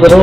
करो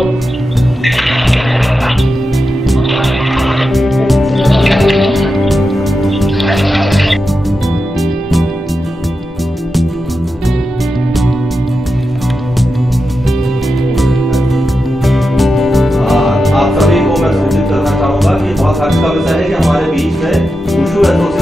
आप सभी को मैं सूचित करना चाहूँगा कि बहुत हर्ष विषय है कि हमारे बीच में खुशू एसोसिएशन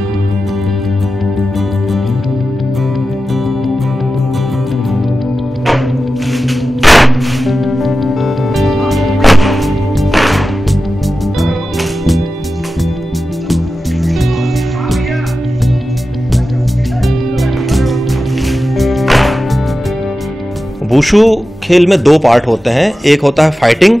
वुशु खेल में दो पार्ट होते हैं। एक होता है फाइटिंग।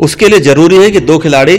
उसके लिए ज़रूरी है कि दो खिलाड़ी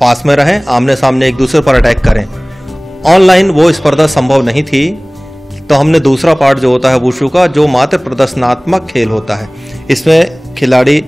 पास में रहें आमने सामने एक दूसरे पर अटैक करें। ऑनलाइन वो स्पर्धा संभव नहीं थी तो हमने दूसरा पार्ट जो होता है वुशु का, जो मात्र प्रदर्शनात्मक खेल होता है। इसमें खिलाड़ी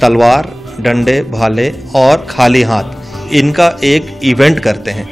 तलवार, डंडे, भाले और खाली हाथ, इनका एक इवेंट करते हैं।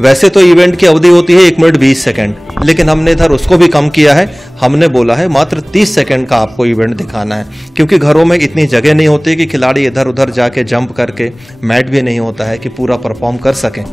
वैसे तो इवेंट की अवधि होती है एक मिनट बीस सेकंड लेकिन हमने इधर उसको भी कम किया है। हमने बोला है, मात्र तीस सेकंड का आपको इवेंट दिखाना है। क्योंकि घरों में इतनी जगह नहीं होती कि खिलाड़ी इधर उधर जाके जंप करके मैट भी नहीं होता है कि पूरा परफॉर्म कर सकें।